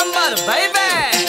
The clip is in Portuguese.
number, baby.